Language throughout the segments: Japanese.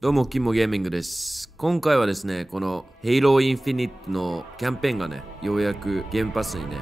どうも、キンモゲーミングです。今回はですね、この Halo Infinite のキャンペーンがね、ようやくゲームパスにね、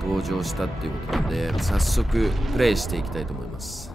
登場したっていうことなんで、早速プレイしていきたいと思います。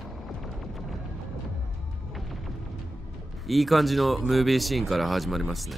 いい感じのムービーシーンから始まりますね。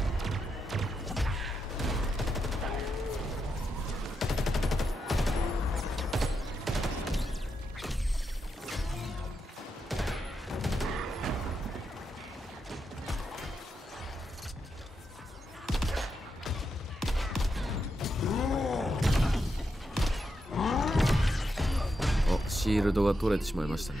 取れてしまいましたね。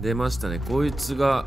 出ましたね。こいつが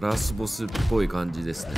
ラスボスっぽい感じですね。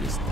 ですね。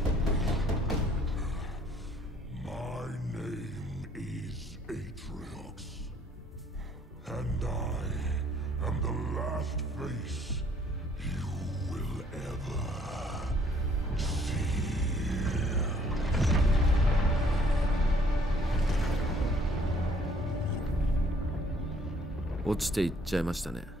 落ちていっちゃいましたね。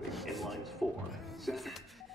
Pressure building in lines 4, 7.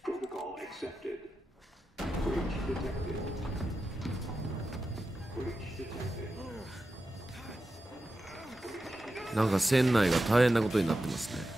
Protocol accepted. Breach detected. Breach detected. なんか船内が大変なことになってますね。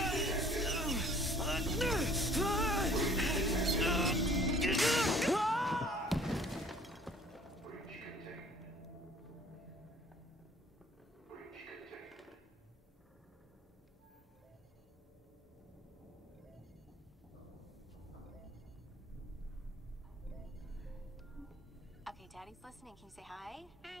Daddy's listening. Can you say hi? Hi.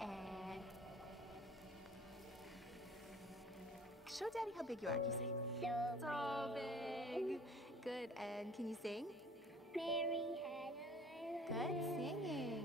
And show Daddy how big you are. Can you say so big? Good. And can you sing? Mary had a Good singing.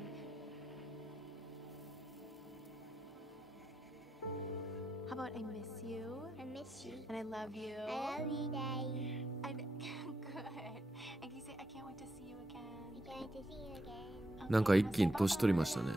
How about I miss you I miss you. and I love you? I love you, Daddy. And good. And can you say I can't wait to see なんか一気に年取りましたね。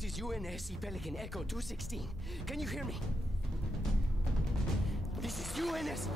This is UNSC Pelican Echo 216. Can you hear me? This is UNS.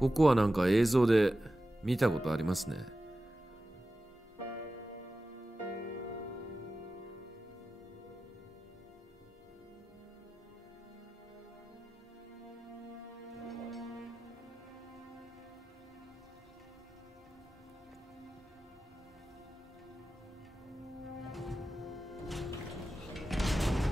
ここはなんか映像で見たことありますね。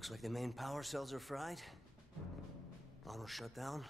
Looks like the main power cells are fried. Auto shut down.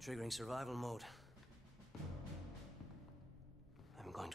Triggering survival mode.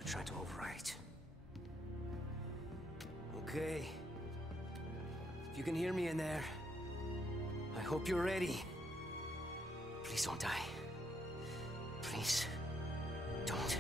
trying to overwrite. Okay. If you can hear me in there, I hope you're ready. Please don't die. Please don't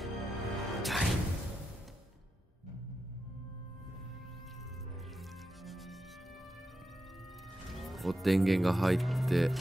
お電源が入って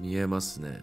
見えますね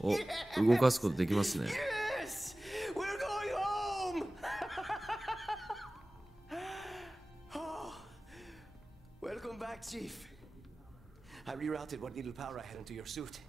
お動かすことできますね Yes! We're going home! oh, welcome back, Chief. I rerouted what little power I had into your suit.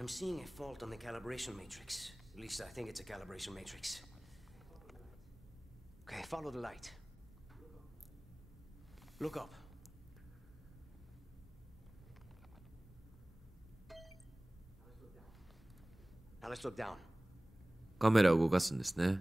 I'm seeing a fault on the calibration matrix. At least I think it's a calibration matrix. Follow the light. Look up. Now let's look down. カメラを動かすんですね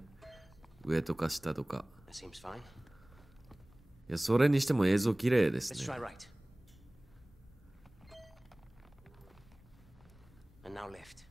上とか下とか.いやそれにしても映像綺麗ですね right. And now left.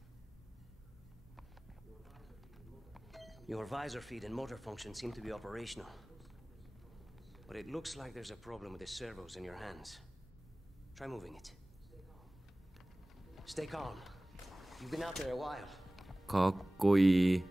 Your visor feed and motor function seem to be operational. But it looks like there's a problem with the servos in your hands. Try moving it. Stay calm. You've been out there a while. かっこいい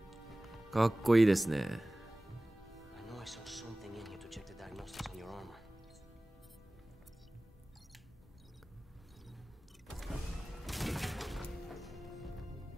かっこいいですね I know I saw something in here to check the diagnostics on your armor.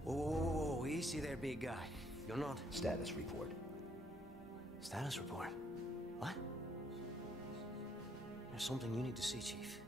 Whoa, whoa, whoa, whoa, easy there, big guy. You're not. Status report. Status report. What? There's something you need to see, Chief.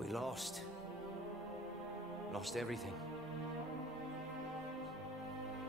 We lost. Lost everything.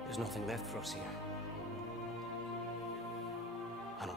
There's nothing left for us here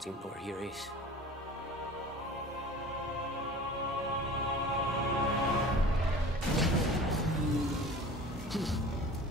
I don't even know where here is.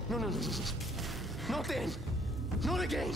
No, no, no, no, no. Not then. Not again.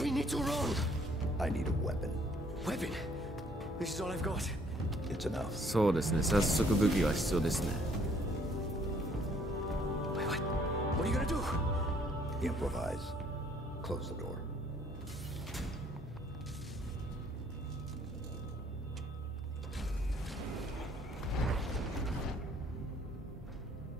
We need to run. I need a weapon. Weapon. This is all I've got. It's enough. そうですね早速武器が必要ですね Wait, what? What are you gonna do? Improvise. Close the door.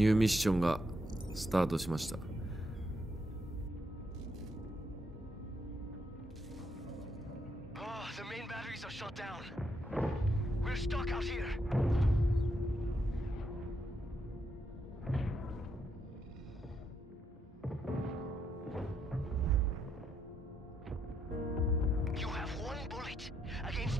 ニューミッションがスタートしました。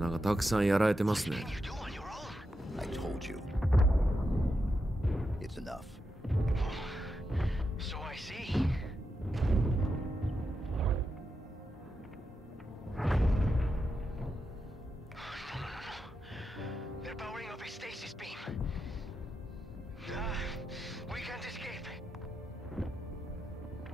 なんかたくさんやられてますね。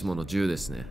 つもの銃ですね。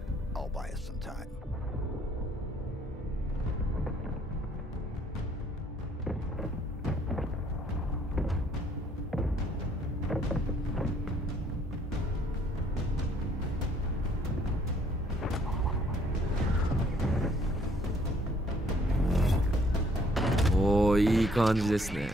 感じですね。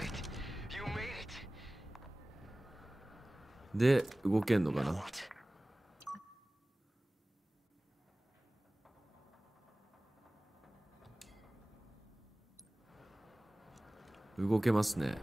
で動けんのかな？動けますね。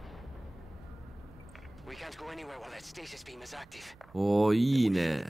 おお、いいね。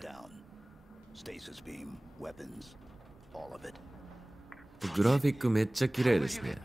グラフィックめっちゃ綺麗ですね。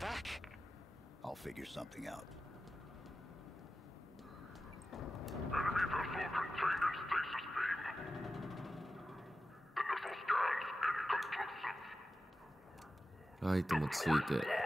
ライトもついて。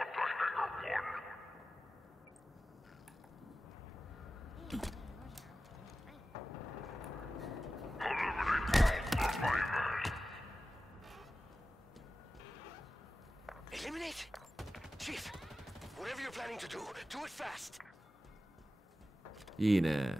いいね。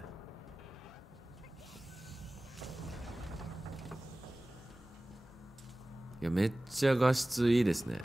いやめっちゃ画質いいですね。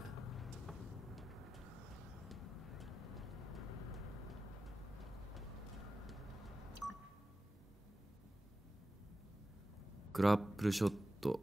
グラップルショット。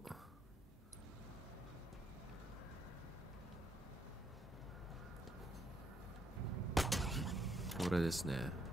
これですね。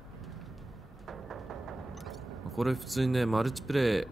これ普通にねマルチプレ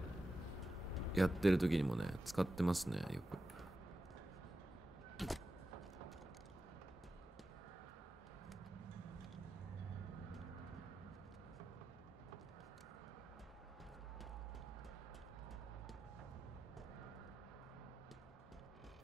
イやってる時にもね使ってますねよく。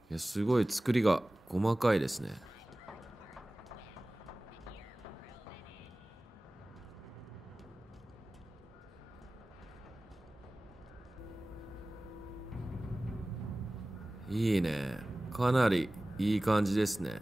いやすごい作りが細かいですね。いいね。かなりいい感じですね。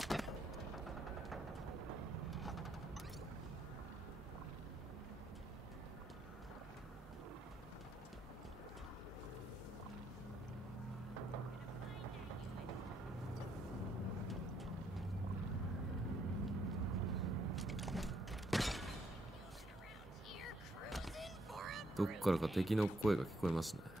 どっからか敵の声が聞こえますね。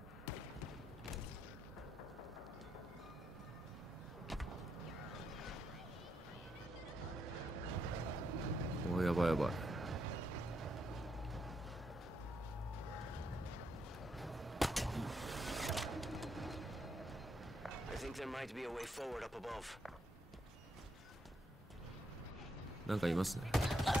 なんかいますね。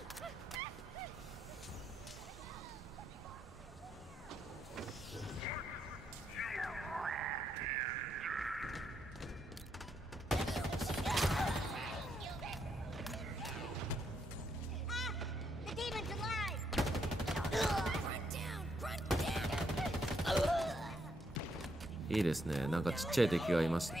いいですね。なんかちっちゃい敵がいますね。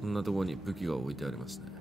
こんなところに武器が置いてありますね。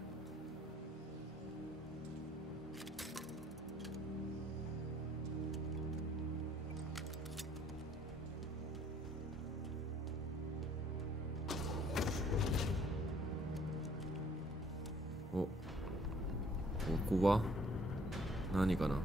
かな。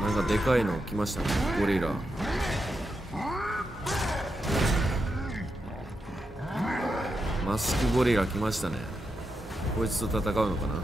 なんかでかいの来ましたねゴリラ。マスクゴリラ来ましたね。こいつと戦うのかな。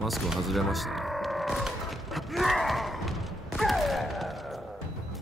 マスク外れましたね。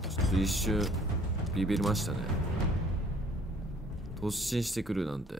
ちょっと一瞬ビビりましたね。突進してくるなんて。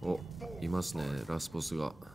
おいますねラスボスが。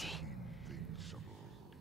city.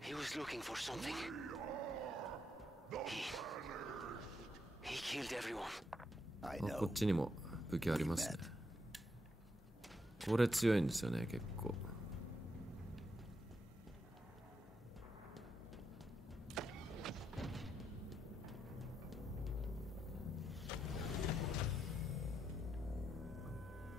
He was looking for something. He, he killed everyone. あこっちにも武器ありますねこれ強いんですよね結構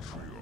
Atria.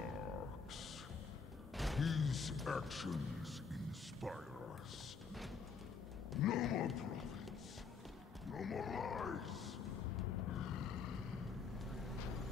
His actions inspire us. No more prophets. No more lies.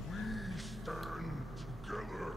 We stand together.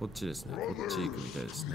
こっちですねこっち行くみたいですね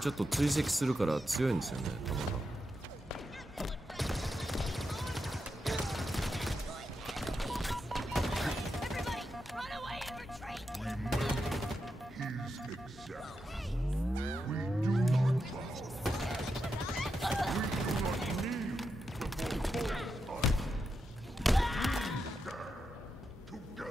ちょっと追跡するから強いんですよね弾が。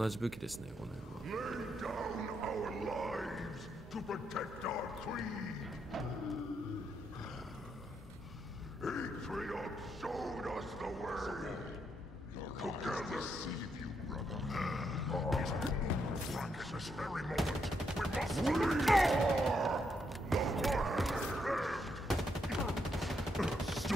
同じ武器ですね、この辺は。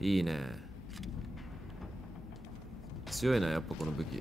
いいね強いなやっぱこの武器。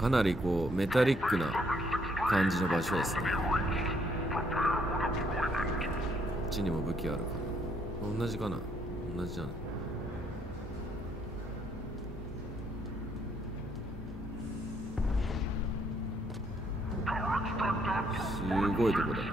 かなりこうメタリックな感じの場所ですね。こっちにも武器あるかな同じかな？同じじゃない？すごいとこだね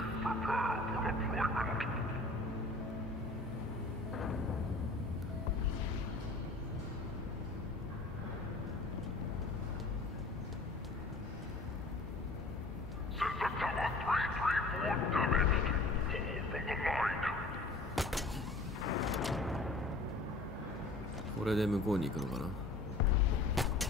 これで向こうに行くのかな？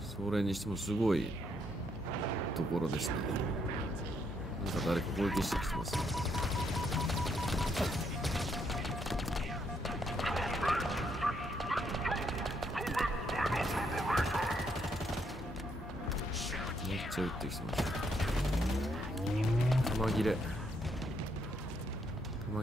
それにしてもすごいところですね。なんか誰か攻撃してきてますね。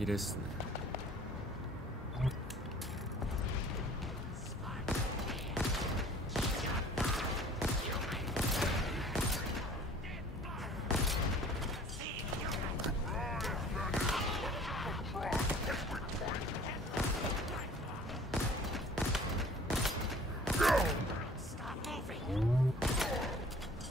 弾切れっすね。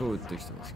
超撃ってきてます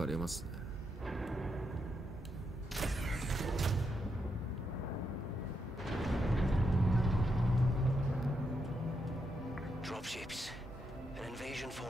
ここになんかありますね.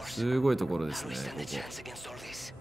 すごいところですねここ chance against all this?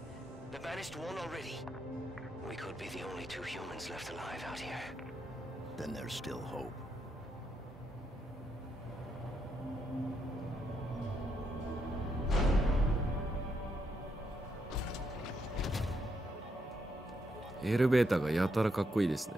エレベーターがやたらかっこいいですね。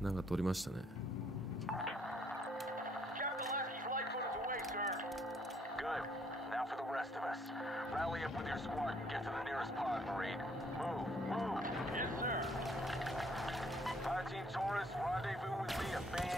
なんか取りましたね。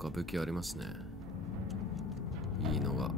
か武器ありますね。いいのが。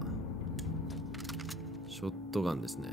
ショットガンですね。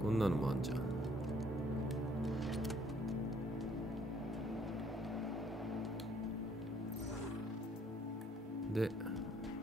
こんなのもあんじゃん。で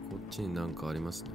こっちになんかありますね。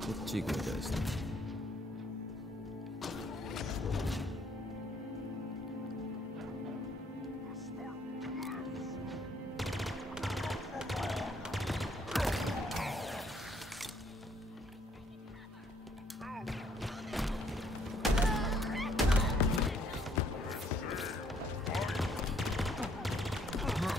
こっち行くみたいですね。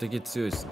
敵強いですね。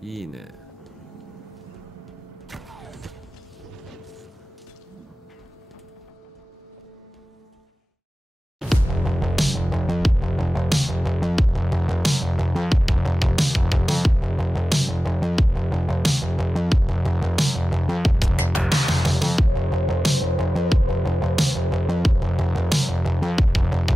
いいね。